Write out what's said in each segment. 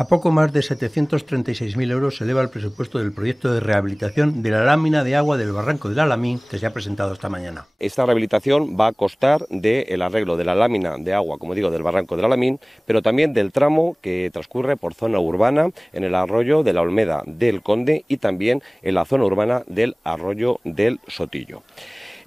A poco más de 736.000 euros se eleva el presupuesto del proyecto de rehabilitación de la lámina de agua del barranco del Alamín que se ha presentado esta mañana. Esta rehabilitación va a costar del arreglo de la lámina de agua, como digo, del barranco del Alamín, pero también del tramo que transcurre por zona urbana en el arroyo de la Olmeda del Conde y también en la zona urbana del arroyo del Sotillo.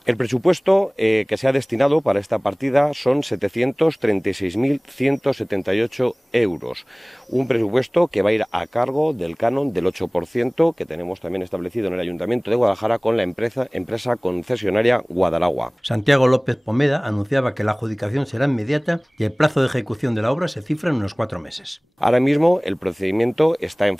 El presupuesto eh, que se ha destinado para esta partida son 736.178 euros. Un presupuesto que va a ir a cargo del canon del 8% que tenemos también establecido en el Ayuntamiento de Guadalajara con la empresa, empresa concesionaria Guadalagua. Santiago López Pomeda anunciaba que la adjudicación será inmediata y el plazo de ejecución de la obra se cifra en unos cuatro meses. Ahora mismo el procedimiento está en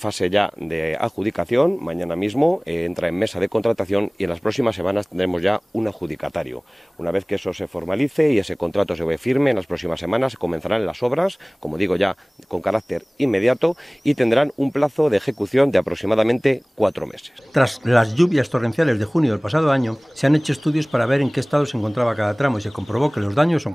fase ya de adjudicación. Mañana mismo eh, entra en mesa de contratación y en las próximas semanas tendremos ya una adjudicatario. Una vez que eso se formalice y ese contrato se ve firme, en las próximas semanas comenzarán las obras, como digo ya, con carácter inmediato y tendrán un plazo de ejecución de aproximadamente cuatro meses. Tras las lluvias torrenciales de junio del pasado año, se han hecho estudios para ver en qué estado se encontraba cada tramo y se comprobó que los daños son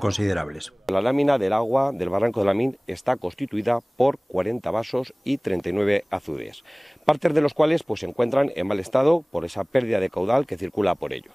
considerables. La lámina del agua del barranco de la Min está constituida por 40 vasos y 39 azudes, partes de los cuales pues, se encuentran en mal estado por esa pérdida de caudal que circula por ellos.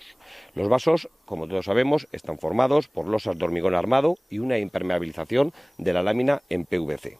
Los vasos, como todos sabemos, están formados por losas de hormigón armado y una impermeabilización de la lámina en PVC.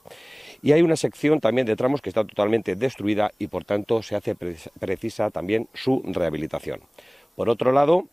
Y hay una sección también de tramos que está totalmente destruida y por tanto se hace precisa también su rehabilitación. Por otro lado,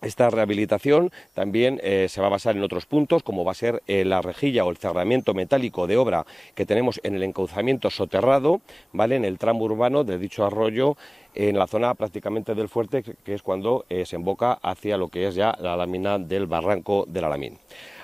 esta rehabilitación también eh, se va a basar en otros puntos, como va a ser eh, la rejilla o el cerramiento metálico de obra que tenemos en el encauzamiento soterrado, ¿vale? en el tramo urbano de dicho arroyo, en la zona prácticamente del fuerte, que es cuando eh, se emboca hacia lo que es ya la lámina del barranco del Alamín.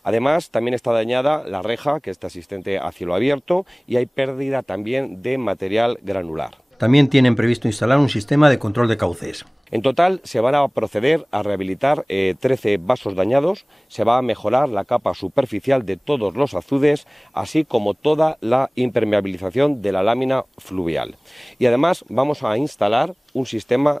Además, también está dañada la reja, que está asistente a cielo abierto, y hay pérdida también de material granular. También tienen previsto instalar un sistema de control de cauces. En total se van a proceder a rehabilitar 13 eh, vasos dañados, se va a mejorar la capa superficial de todos los azudes, así como toda la impermeabilización de la lámina fluvial. Y además vamos a instalar un sistema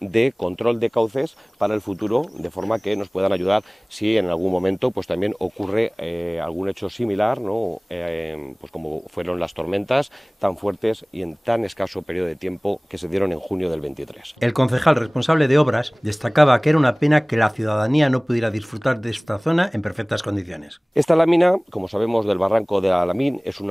de control de cauces para el futuro, de forma que nos puedan ayudar si en algún momento pues también ocurre eh, algún hecho similar, ¿no? Eh, pues como fueron las tormentas tan fuertes y en tan escaso periodo de tiempo que se dieron en junio del 23. El concejal responsable de obras, destacaba que era una pena que la ciudadanía no pudiera disfrutar de esta zona en perfectas condiciones. Esta lámina, como sabemos del barranco de Alamín, es un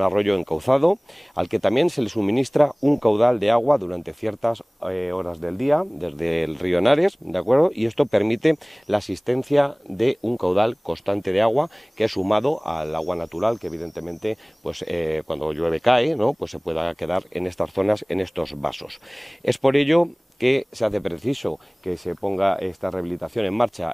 arroyo encauzado al que también se le suministra un caudal de agua durante ciertas eh, horas del día, desde el río Henares, ¿de acuerdo? Y esto permite la asistencia de un caudal constante de agua que es sumado al agua natural que evidentemente pues eh, cuando llueve cae, ¿no? Pues se pueda quedar en estas zonas, en estos vasos. Es por ello que se hace preciso que se ponga esta rehabilitación en marcha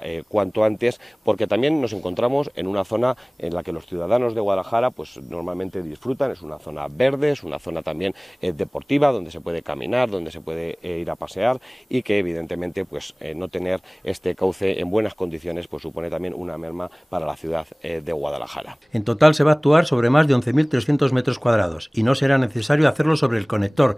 eh, cuanto antes, porque también nos encontramos en una zona en la que los ciudadanos de Guadalajara pues normalmente disfrutan, es una zona verde, es una zona también eh, deportiva, donde se puede caminar, donde se puede eh, ir a pasear y que evidentemente pues no tener este cauce en buenas condiciones pues supone también una merma para la ciudad de Guadalajara. En total se va a actuar sobre más de 11.300 metros cuadrados y no será necesario hacerlo sobre el conector,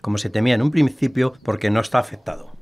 como se temía en un principio porque no está afectado. Estado.